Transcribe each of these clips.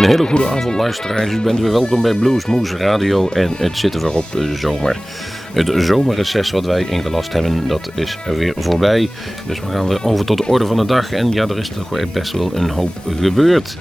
Een hele goede avond luisteraars. U bent weer welkom bij Blues Moose Radio en het zitten weer op de zomer. Het zomerreces wat wij ingelast hebben, dat is weer voorbij. Dus we gaan weer over tot de orde van de dag. En ja, er is toch best wel een hoop gebeurd.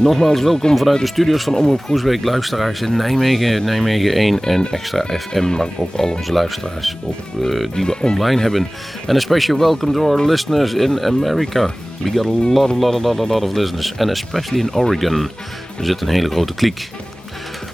Nogmaals welkom vanuit de studios van Omroep Groesbeek, luisteraars in Nijmegen, Nijmegen 1 en Extra FM, maar ook al onze luisteraars op, uh, die we online hebben. En een special welcome to our listeners in America. We got a lot, a lot, a lot, lot of listeners, and especially in Oregon. Er zit een hele grote kliek.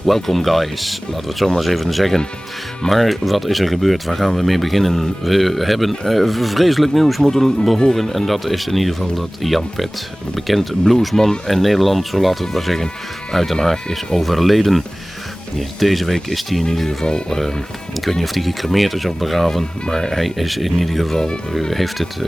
Welkom guys, laten we het zo maar eens even zeggen. Maar wat is er gebeurd? Waar gaan we mee beginnen? We hebben uh, vreselijk nieuws moeten behoren. En dat is in ieder geval dat Jan Pet, een bekend bluesman in Nederland, zo laten we het maar zeggen, uit Den Haag is overleden. Deze week is hij in ieder geval, uh, ik weet niet of hij gecremeerd is of begraven, maar hij is in ieder geval, uh, heeft het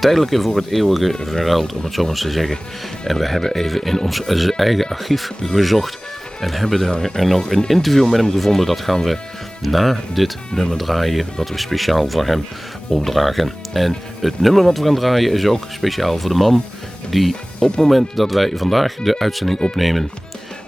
tijdelijke voor het eeuwige verruild, om het zo maar te zeggen. En we hebben even in ons eigen archief gezocht en hebben daar nog een interview met hem gevonden. Dat gaan we na dit nummer draaien, wat we speciaal voor hem opdragen. En het nummer wat we gaan draaien is ook speciaal voor de man die op het moment dat wij vandaag de uitzending opnemen,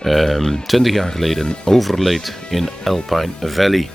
um, 20 jaar geleden overleed in Alpine Valley.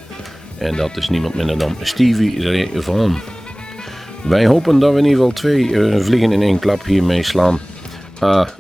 En dat is niemand minder dan Stevie Van. Wij hopen dat we in ieder geval twee uh, vliegen in één klap hiermee slaan.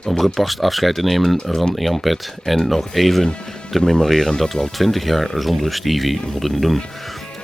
Om gepast afscheid te nemen van Jan Pet en nog even te memoreren dat we al 20 jaar zonder Stevie moeten doen.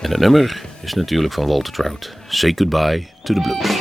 En het nummer is natuurlijk van Walter Trout. Say goodbye to the blues.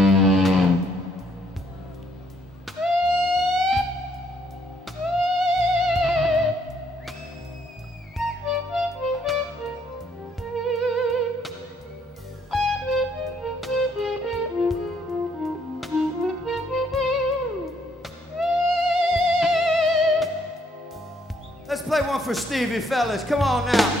For Stevie, fellas. Come on now.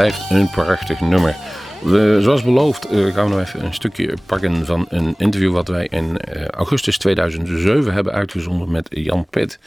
Blijft een prachtig nummer. We, zoals beloofd uh, gaan we nog even een stukje pakken van een interview wat wij in uh, augustus 2007 hebben uitgezonden met Jan Pet.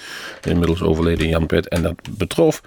Inmiddels overleden Jan Pet. En dat betrof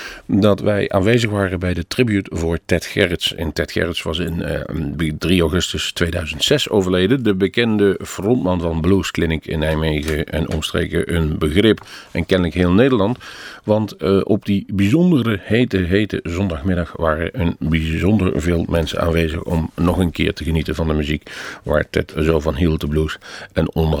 dat wij aanwezig waren bij de tribute voor Ted Gerrits. En Ted Gerrits was in uh, eh, 3 augustus 2006 overleden. De bekende frontman van Blues Clinic in Nijmegen en omstreken een begrip. En kennelijk heel Nederland. Want op die bijzondere hete, hete zondagmiddag waren een bijzonder veel mensen aanwezig aanwezig om nog een keer te genieten van de muziek waar Ted zo van hield, de blues. En onder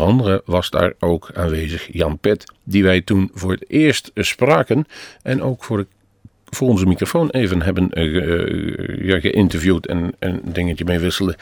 andere was daar ook aanwezig Jan Pet, die wij toen voor het eerst spraken en ook voor voor onze microfoon even hebben uh, ja, geïnterviewd en een dingetje mee wisselden.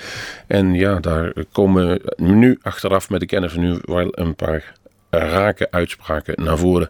En ja, daar komen nu achteraf met de kennis van nu wel een paar rake uitspraken naar voren.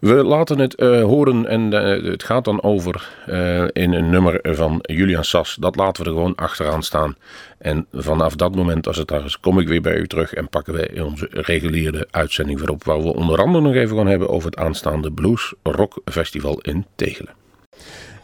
We laten het uh, horen en uh, het gaat dan over uh, in een nummer van Julian Sas. Dat laten we er gewoon achteraan staan. En vanaf dat moment, als het daar is, kom ik weer bij u terug en pakken wij onze reguliere uitzending weer op. Waar we onder andere nog even gaan hebben over het aanstaande Blues Rock Festival in Tegelen.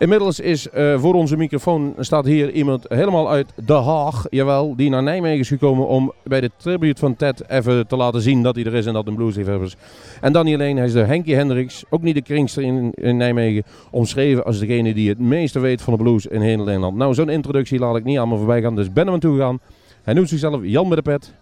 Inmiddels is uh, voor onze microfoon staat hier iemand helemaal uit De Haag, jawel, die naar Nijmegen is gekomen om bij de tribute van Ted even te laten zien dat hij er is en dat een bluesliefhebber is. En dan niet alleen, hij is de Henkie Hendricks, ook niet de kringster in, Nijmegen, omschreven als degene die het meeste weet van de blues in heel Nederland. Nou, zo'n introductie laat ik niet allemaal voorbij gaan, dus ben hem aan toe gegaan. Hij noemt zichzelf Jan met de pet.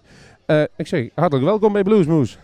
Uh, ik zeg, hartelijk welkom bij Bluesmoes.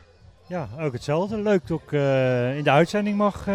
Ja, ook hetzelfde. Leuk dat ik uh, in de uitzending mag.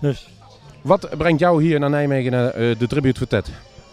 dus wat brengt jou hier naar Nijmegen naar uh, de tribute voor Ted?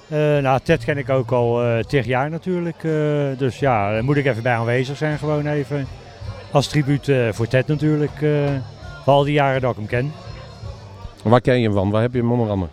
Uh, nou, Ted ken ik ook al uh, tig jaar natuurlijk. dus ja, daar moet ik even bij aanwezig zijn gewoon even. Als tribute voor Ted natuurlijk. voor al die jaren dat ik hem ken. Waar ken je hem van? Waar heb je hem onder andere?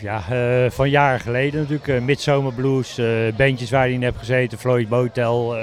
Ja, van jaren geleden natuurlijk. Blues, bandjes waar hij in hebt gezeten. Floyd Motel.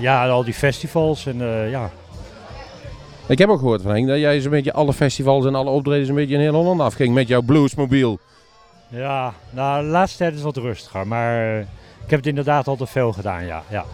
ja, al die festivals. En ja, ik heb ook gehoord van Henk dat jij zo'n beetje alle festivals en alle optredens een beetje in heel Holland afging met jouw bluesmobiel. Ja, nou de laatste tijd is het wat rustiger, maar ik heb het inderdaad al te veel gedaan, ja. ja.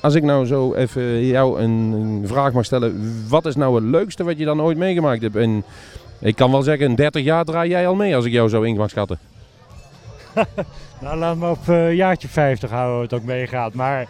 Als ik nou zo even jou een, vraag mag stellen, wat is nou het leukste wat je dan ooit meegemaakt hebt? En ik kan wel zeggen, 30 jaar draai jij al mee als ik jou zo in mag schatten. nou, laat me op een jaartje 50 houden het ook meegaat. Maar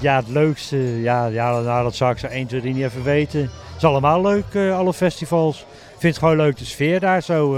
ja, het leukste, ja, ja nou, dat zou ik zo 1, 2, 3 niet even weten. Het is allemaal leuk, alle festivals. Ik vind het gewoon leuk de sfeer daar zo.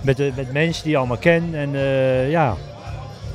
met, de, met mensen die je allemaal ken. En ja,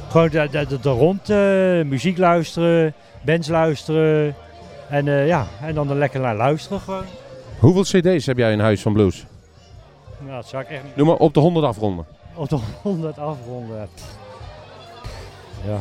gewoon er rond muziek luisteren, bands luisteren. En ja, en dan er lekker naar luisteren gewoon. Hoeveel cd's heb jij in huis van blues? Nou, dat zou ik echt niet... Noem maar op de 100 afronden. Op de 100 afronden. Ja.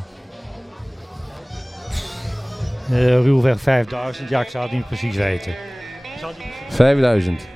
Uh, ruwweg 5000, ja, ik zou het niet precies weten. Niet 5000.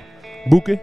Boeken?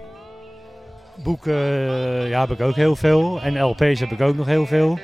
Boeken uh, ja, heb ik ook heel veel. En LP's heb ik ook nog heel veel.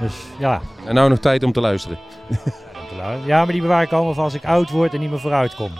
Dus ja. En nou nog tijd om te luisteren. ja, maar die bewaar ik allemaal van als ik oud word en niet meer vooruit kom.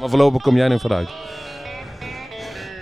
Maar voorlopig kom jij nog vooruit.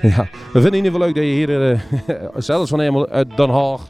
Ja, we vinden in ieder geval leuk dat je hier, uh, zelfs van helemaal uit Den Haag,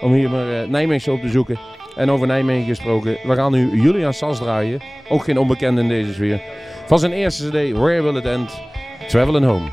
om hier maar uh, Nijmegen op te zoeken. En over Nijmegen gesproken, we gaan nu Julian Sas draaien. Ook geen onbekende in deze sfeer. Van zijn eerste cd, Where Will It End? Traveling Home.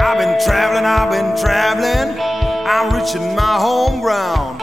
I've been traveling, I've been traveling. I'm reaching my home ground.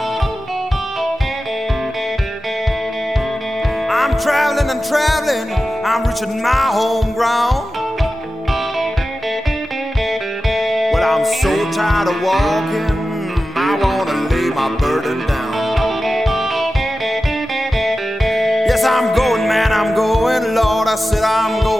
I'm traveling and traveling. I'm reaching my home ground.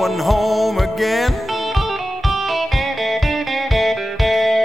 Going home again.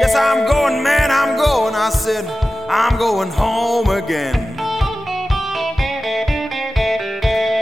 Yes, I'm going, man, I'm going. I said I'm going home again.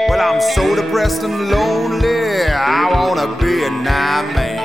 Well, I'm so depressed and lonely. I wanna be a night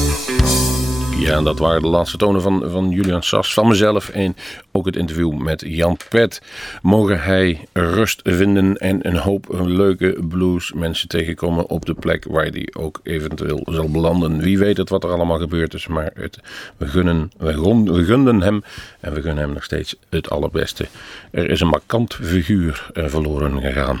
laatste tonen van, van Julian Sas, van mezelf en ook het interview met Jan Pet. Mogen hij rust vinden en een hoop leuke blues mensen tegenkomen op de plek waar hij ook eventueel zal belanden. Wie weet het wat er allemaal gebeurd is, maar het, we, gunnen, we, we gunden hem en we gunnen hem nog steeds het allerbeste. Er is een markant figuur eh, verloren gegaan.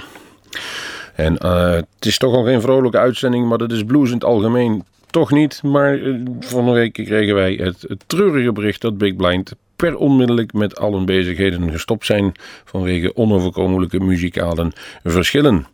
En uh, het is toch al geen vrolijke uitzending, maar dat is blues in het algemeen toch niet. Maar van een week kregen wij het, treurige bericht dat Big Blind per onmiddellijk met al hun bezigheden gestopt zijn vanwege onoverkomelijke muzikale verschillen.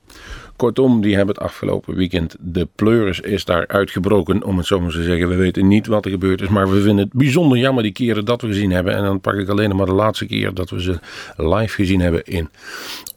Kortom, die hebben het afgelopen weekend. De pleuris is daar uitgebroken, om het zo maar te zeggen. We weten niet wat er gebeurd is, maar we vinden het bijzonder jammer die keren dat we gezien hebben. En dan pak ik alleen maar de laatste keer dat we ze live gezien hebben in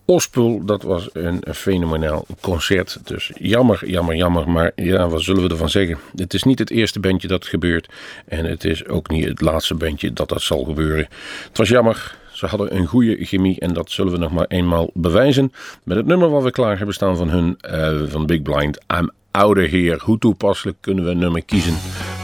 Ospul, dat was een fenomenaal concert. Dus jammer, jammer, jammer. Maar ja, wat zullen we ervan zeggen? Het is niet het eerste bandje dat gebeurt. En het is ook niet het laatste bandje dat dat zal gebeuren. Het was jammer. Ze hadden een goede chemie en dat zullen we nog maar eenmaal bewijzen. Met het nummer wat we klaar hebben staan van hun, uh, van Big Blind. I'm oude heer. Hoe toepasselijk kunnen we een nummer kiezen?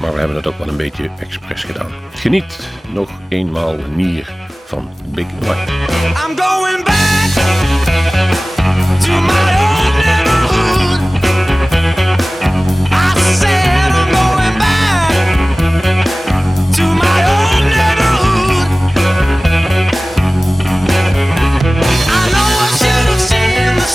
Maar we hebben het ook wel een beetje expres gedaan. Geniet nog eenmaal Nier van Big Blind. I'm going to my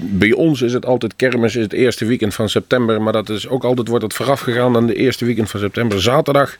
Bij ons is het altijd kermis, is het eerste weekend van september. Maar dat is ook altijd, wordt het voorafgegaan aan de eerste weekend van september. Zaterdag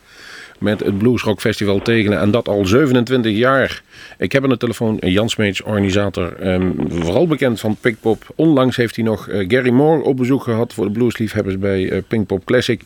met het Bluesrock Festival Tegelen. En dat al 27 jaar. Ik heb aan de telefoon Jan Smeets, organisator. ehm, vooral bekend van Pinkpop. Onlangs heeft hij nog eh, Gary Moore op bezoek gehad voor de bluesliefhebbers bij eh, Pinkpop Classic.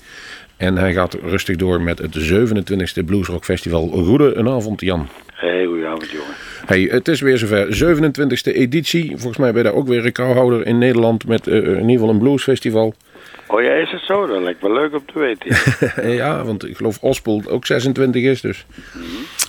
En hij gaat rustig door met het 27e Bluesrock Festival. Goedenavond Jan. Hey, goedenavond jongen. Hey, het is weer zover. 27e editie. Volgens mij ben je daar ook weer recordhouder in Nederland met eh, in ieder geval een bluesfestival. Oh ja, is het zo? Dat lijkt me leuk om te weten. ja. ja, want ik geloof Ospel ook 26 is dus.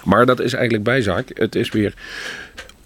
Maar dat is eigenlijk bijzaak. Het is weer,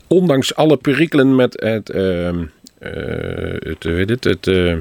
ondanks alle perikelen met het, ehm eh, het, weet het, het eh,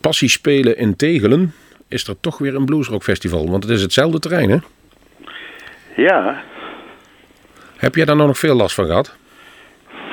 passiespelen in Tegelen, is er toch weer een bluesrock festival. Want het is hetzelfde terrein, hè? ja, Heb jij daar nou nog veel last van gehad?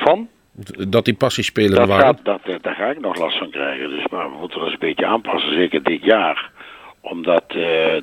van? Dat die passiespelen er Dat waren? gaat, dat, daar ga ik nog last van krijgen. Dus maar we moeten er eens een beetje aanpassen, zeker dit jaar. Omdat eh,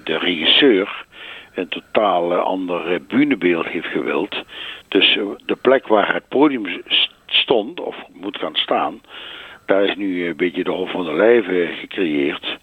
de regisseur een totaal eh, ander eh, bühnebeeld heeft gewild. Dus de plek waar het podium stond, of moet gaan staan... Daar is nu een beetje de Hof van de Lijven gecreëerd.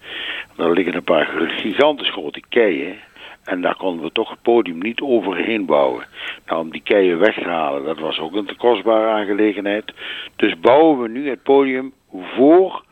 Daar liggen een paar gigantisch grote keien. En daar konden we toch het podium niet overheen bouwen. Nou, om die keien weg te halen, dat was ook een te kostbare aangelegenheid. Dus bouwen we nu het podium voor,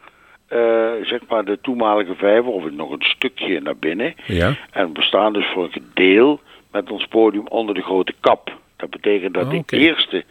eh, zeg maar, de toenmalige vijver, of nog een stukje naar binnen. Ja. En we staan dus voor een deel met ons podium onder de grote kap. Dat betekent dat Oh, de eerste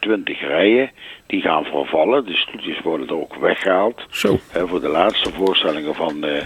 twintig rijen, die gaan vervallen. De stoeltjes worden er ook weggehaald. Zo. Voor de laatste voorstellingen van eh,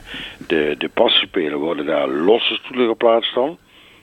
de, de passenspelen worden daar losse stoelen geplaatst dan.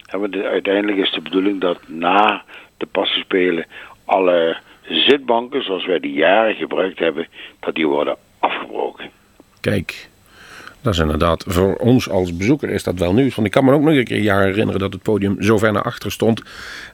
En uiteindelijk is de bedoeling dat na de passenspelen alle zitbanken, zoals wij die jaren gebruikt hebben, dat die worden afgebroken. Kijk, dat is inderdaad voor ons als bezoeker is dat wel nieuws. Want ik kan me ook nog een keer jaren herinneren dat het podium zo ver naar achter stond.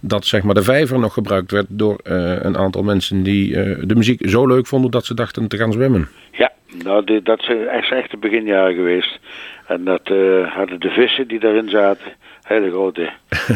Dat zeg maar de vijver nog gebruikt werd door eh, een aantal mensen die eh, de muziek zo leuk vonden dat ze dachten te gaan zwemmen. Ja, nou, dat zijn echt, echt de beginjaren geweest. En dat eh, hadden de vissen die daarin zaten, hele grote,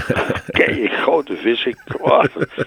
kei, grote vissen.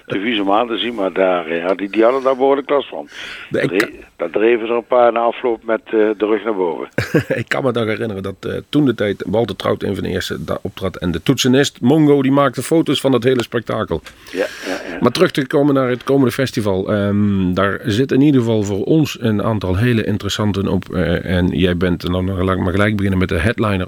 Te vies om aan te zien, maar daar, eh, had die, die hadden daar behoorlijk last van. De- ik- Dre- Daar dreven er een paar na afloop met eh, de rug naar boven. ik kan me dan herinneren dat eh, toen de tijd Walter Trout een van de eerste daar optrad. En de toetsenist Mongo die maakte foto's van dat hele spektakel. Ja, ja, ja. Maar terug te komen naar het komende festival. ehm, daar zit in ieder geval voor ons een aantal hele interessante op. en jij bent, en dan laat ik maar gelijk beginnen met de headliner,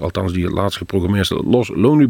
althans die het laatst geprogrammeerd is, Los Lonely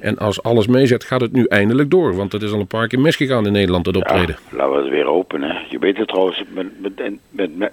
En als alles meezet, gaat het nu eindelijk door. Want het is al een paar keer misgegaan in Nederland, het optreden. Ja, laten we het weer openen. Je weet het trouwens, met, met,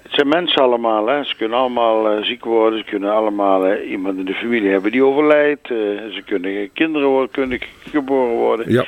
het zijn mensen allemaal. Hè. Ze kunnen allemaal eh, ziek worden. Ze kunnen allemaal eh, iemand in de familie hebben die overlijdt. eh, ze kunnen kinderen worden, kunnen geboren worden. Ja.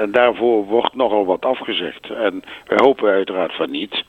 En daarvoor wordt nogal wat afgezegd. En wij hopen uiteraard van niet.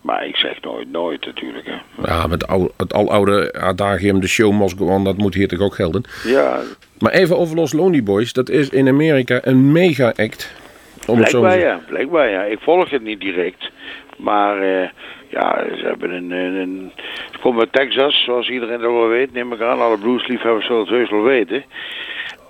Maar ik zeg nooit nooit natuurlijk. Hè. Ja, met het aloude adagium, de show must go on, dat moet hier toch ook gelden. Ja, Maar even over Los Lonely Boys. Dat is in Amerika een mega-act. Zo Blijkbaar zeggen. ja, blijkbaar ja. Ik volg het niet direct. Maar eh, ja, ze hebben een, een, een... Ze komen uit Texas, zoals iedereen dat wel weet. Neem ik aan, alle bluesliefhebbers zullen het heus wel weten.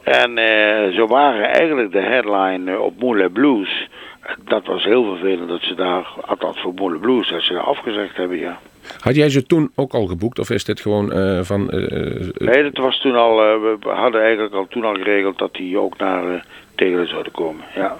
En eh, ze waren eigenlijk de headline eh, op Moulin Blues. Dat was heel vervelend dat ze daar, althans voor Moulin Blues, dat ze daar afgezegd hebben, ja. Had jij ze toen ook al geboekt? Of is dit gewoon eh, van... eh, eh, Nee, dat was toen al, we hadden eigenlijk al toen al geregeld dat die ook naar Tegelen zouden komen, ja.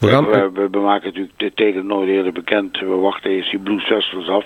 we gaan, we, we, we maken natuurlijk de Tegelen nooit eerder bekend. We wachten eerst die blues festivals af.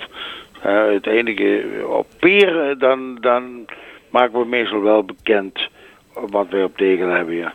Het enige, op Peer, eh, dan, dan maken we meestal wel bekend wat wij op Tegelen hebben, ja.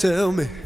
tell me?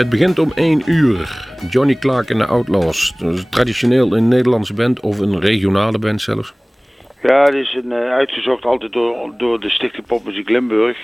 Het begint om 1 uur. Johnny Clark en de Outlaws. Traditioneel een Nederlandse band of een regionale band zelfs. Ja, het is een, eh, uitgezocht altijd door, door de Stichting Popmuziek Limburg.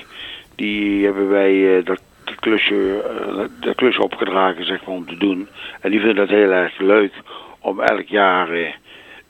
Die hebben wij eh, dat, klusje, eh, dat klusje opgedragen zeg maar, om te doen. En die vinden dat heel erg leuk om elk jaar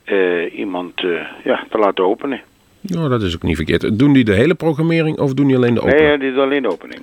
eh, iemand eh, ja, te laten openen. Nou, dat is ook niet verkeerd. Doen die de hele programmering of doen die alleen de opening? Nee, dit is alleen de opening.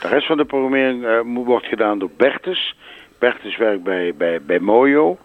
De rest van de programmering eh, moet- wordt gedaan door Bertus. Bertus werkt bij, bij, bij Mojo.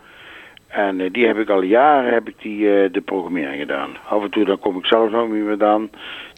En eh, die heb ik al jaren heb ik die, eh, de programmering gedaan. Af en toe dan kom ik zelf nog iemand aan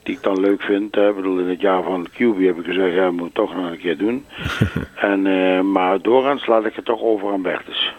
die ik dan leuk vind. Ik bedoel, in het jaar van QB heb ik gezegd, ja, moet ik toch nog een keer doen. en, maar doorgaans laat ik het toch over aan Bertus.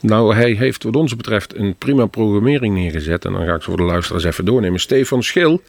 Nou, hij heeft wat ons betreft een prima programmering neergezet. En dan ga ik ze voor de luisteraars even doornemen. Stefan Schil.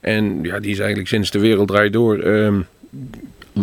En ja, die is eigenlijk sinds de wereld draait door. ehm,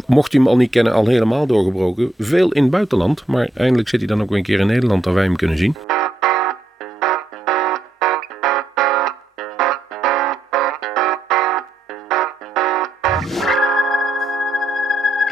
mocht hij hem al niet kennen, al helemaal doorgebroken. Veel in het buitenland. Maar eindelijk zit hij dan ook weer een keer in Nederland, dat wij hem kunnen zien.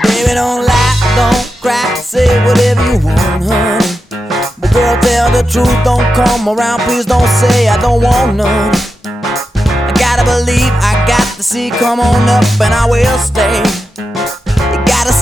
Baby, don't lie, don't cry, say whatever you want, honey. But girl, tell the truth, don't come around, please don't say I don't want none. I gotta believe, I got to see, come on up and I will stay.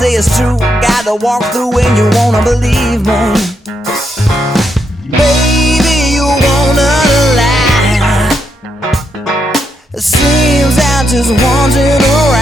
Say it's true, gotta walk through when you wanna believe me. Baby, you wanna lie. It seems I'm just wandering around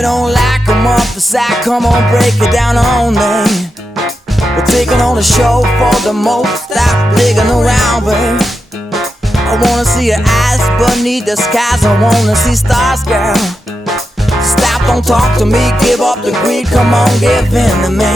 Baby don't like 'em off the side Come on break it down on me We're taking on the show for the most Stop digging around babe I wanna see your eyes beneath the skies. I wanna see stars, girl. Stop, don't talk to me. Give up the greed, come on, give in to me.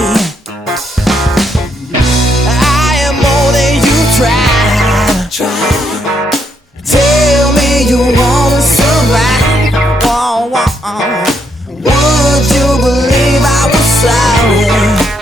I am more than you tried. Tell me you wanna I?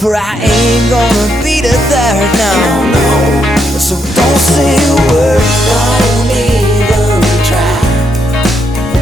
For I ain't gonna be the third, no, no. So don't say a word, don't even try.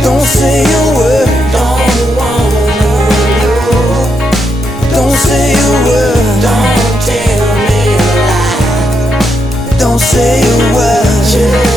Don't say a word, don't wanna know. Don't say a word, don't tell me a lie. Don't say a word, just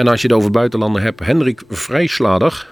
En als je het over buitenlanden hebt, Hendrik Vrijslader.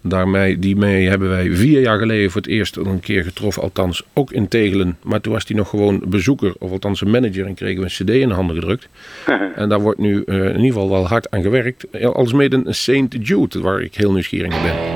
Daarmee, die mee hebben wij vier jaar geleden voor het eerst een keer getroffen. Althans, ook in Tegelen. Maar toen was hij nog gewoon bezoeker, of althans een manager. En kregen we een cd in de handen gedrukt. en daar wordt nu eh, in ieder geval wel hard aan gewerkt. Als mede een Saint Jude, waar ik heel nieuwsgierig naar ben.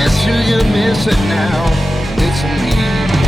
Guess who you're now? It's me.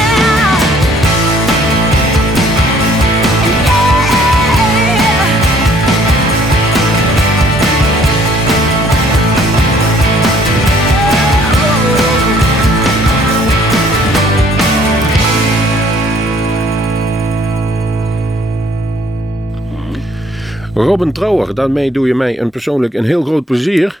trouwer. Daarmee doe je mij een persoonlijk een heel groot plezier.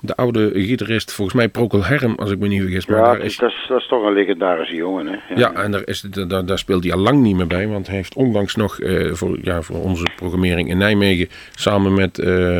De oude gitarist, volgens mij Procol Herm, als ik me niet vergis. Maar ja. Dat, is, dat, is, toch een legendarische jongen. Hè? Ja. ja, en daar, is, daar speelt hij al lang niet meer bij. Want hij heeft onlangs nog eh, voor, ja, voor onze programmering in Nijmegen samen met eh,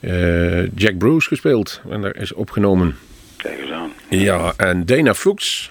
eh, Jack Bruce gespeeld. En daar is opgenomen. Kijk eens aan. Ja, en Dana Fuchs.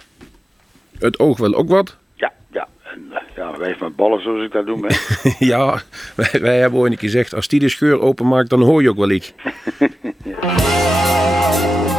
Het oog wel ook wat. Eh, ja, wijf met ballen zoals ik dat doe. Hè? ja, wij, hebben ooit gezegd, als die de scheur openmaakt, dan hoor je ook wel iets.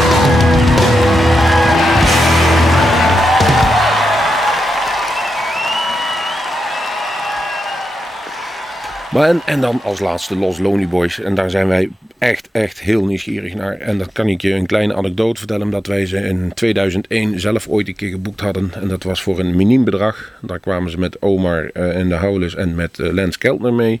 en, en dan als laatste Los Lonely Boys. En daar zijn wij echt, echt heel nieuwsgierig naar. En dat kan ik je een kleine anekdote vertellen. Omdat wij ze in 2001 zelf ooit een keer geboekt hadden. En dat was voor een miniem bedrag. Daar kwamen ze met Omar eh, en de Howlers en met eh, Lance Keltner mee.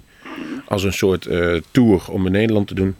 Als een soort eh, tour om in Nederland te doen.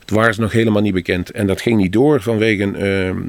Het waren ze nog helemaal niet bekend. En dat ging niet door vanwege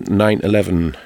eh 9-11.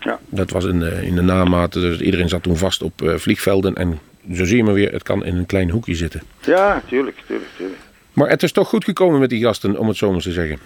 Ja. Dat was in de, in de. Dus iedereen zat toen vast op vliegvelden. En zo zie je maar weer, het kan in een klein hoekje zitten. Ja, tuurlijk, tuurlijk, tuurlijk. Maar het is toch goed gekomen met die gasten, om het zo maar te zeggen.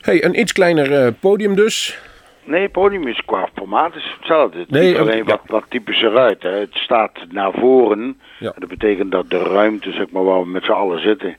hey, een iets kleiner eh, podium dus. Nee, het podium is qua formaat is hetzelfde. Het Nee, alleen wat, wat typischer uit. Hè. Het staat naar voren. Ja. Dat betekent dat de ruimte, zeg maar, waar we met z'n allen zitten,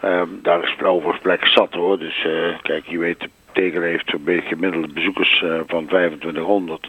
ehm, daar is overigens plek zat hoor. Dus eh, kijk, je weet, Tegel heeft zo'n beetje gemiddelde bezoekers eh, van 2500.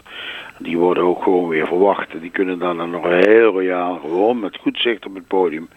Die worden ook gewoon weer verwacht. Die kunnen dan nog heel royaal, gewoon met goed zicht op het podium,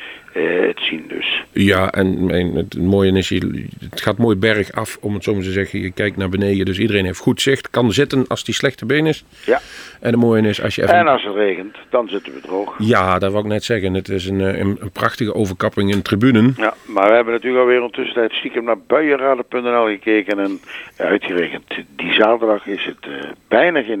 eh, het zien dus. Ja, en, en het mooie is, je- het gaat mooi berg af, om het zo maar te zeggen. Je kijkt naar beneden, dus iedereen heeft goed zicht. Kan zitten als die slechte been is. Ja. En het mooie is, als je even... En als het regent, dan zitten we droog. Ja, dat wou ik net zeggen. Het is een, eh, een, een prachtige overkapping in tribunen. Ja, maar we hebben natuurlijk alweer ondertussen stiekem naar buienraden.nl gekeken en uitgerekend. Die zaterdag is het eh, bijna geen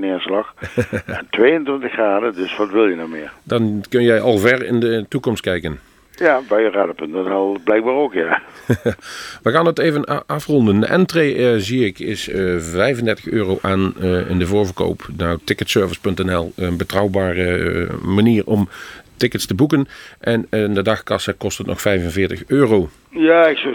neerslag. en 22 graden, dus wat wil je nou meer? Dan kun jij al ver in de toekomst kijken. Ja, buienraden.nl blijkbaar ook, ja. We gaan het even afronden. De entree, eh, zie ik, is eh 35 euro aan eh, in de voorverkoop. Nou, ticketservice.nl, een betrouwbare manier om tickets te boeken. En eh, de dagkassa kost het nog 45 euro. Ja, ik zou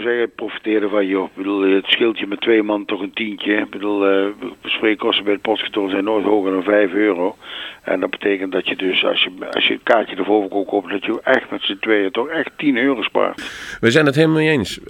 zeggen, profiteer ervan, joh. Ik bedoel, het scheelt je met twee man toch een tientje. Ik bedoel, eh spreekkosten bij het postkantoor zijn nooit hoger dan 5 euro. En dat betekent dat je dus, als je, als je het kaartje ervoor koopt, dat je echt met z'n tweeën toch echt 10 euro spaart. We zijn het helemaal mee eens.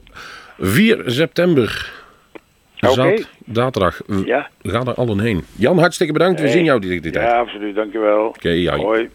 4 september. Oké. Zat, zaterdag. Ja. gaan er allen heen. Jan, hartstikke bedankt. We zien jou die, die tijd. Ja, absoluut, dankjewel. Oké, ja. Hoi.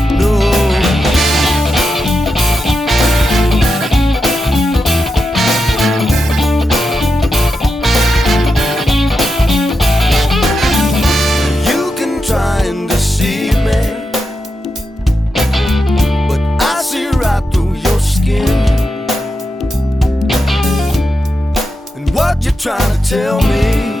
Tell me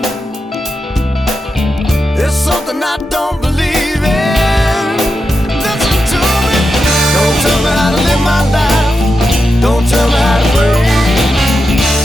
is something I don't believe in. Listen to me. Don't tell me how to live my life. Don't tell me how to pray.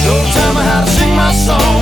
Don't tell me how to sing my song.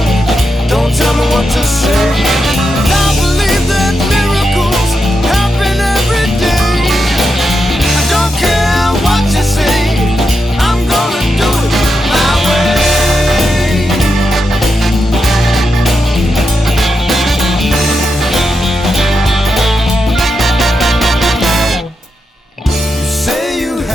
Don't tell me what to say.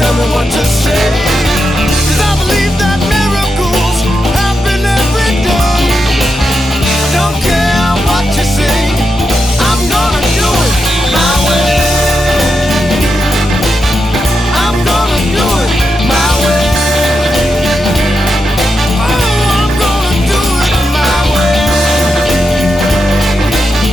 Tell me what to say.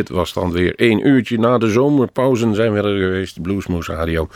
Dit was dan weer één uurtje na de zomerpauze zijn we er geweest, Bluesmoose Radio.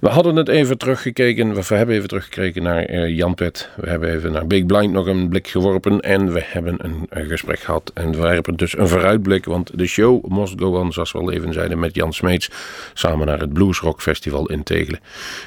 We hadden het even teruggekeken, we hebben even teruggekeken naar eh, Jan Pet. We hebben even naar Big Blind nog een blik geworpen en we hebben een, een gesprek gehad. En we werpen dus een vooruitblik, want de show must go on, zoals we al even zeiden, met Jan Smeets. Samen naar het Blues Rock Festival in Tegelen,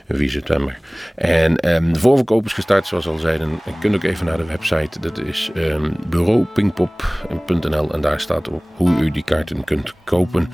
4 september. En ehm, de voorverkoop is gestart, zoals al zeiden. Je kunt ook even naar de website, dat is ehm bureaupingpop.nl en daar staat op hoe u die kaarten kunt kopen.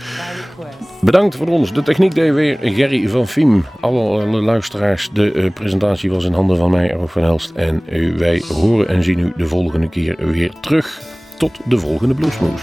Bedankt voor ons. De techniek deed weer Gerry van Fiem. Alle, luisteraars, de eh, presentatie was in handen van mij, Erwin van Helst. En eh, wij horen en zien u de volgende keer weer terug. Tot de volgende Bluesmoes.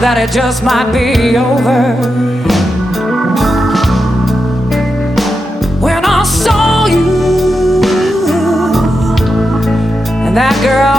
That it just might be over. When I saw you and that girl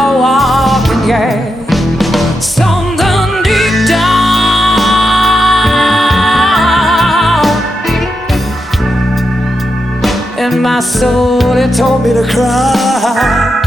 my soul, it told me to cry.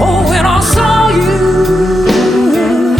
Oh, when I saw you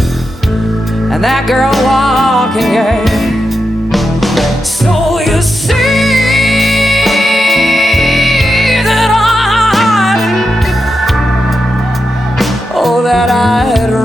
and that girl walking,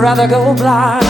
rather go blind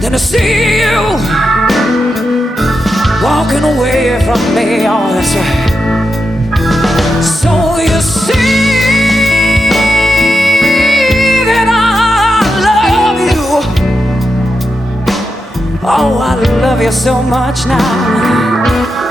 than to see you walking away from me. Oh, that's right. So you see that I love you. Oh, I love you so much now.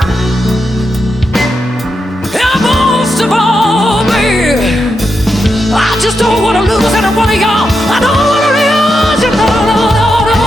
I just don't want to lose any one of y'all. I don't want to lose you. No, no, no, no,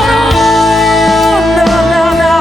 no, no, no, no.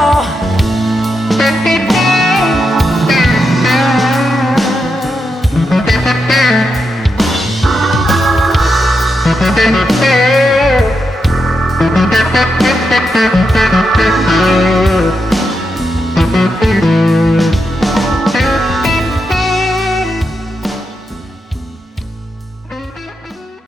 Thank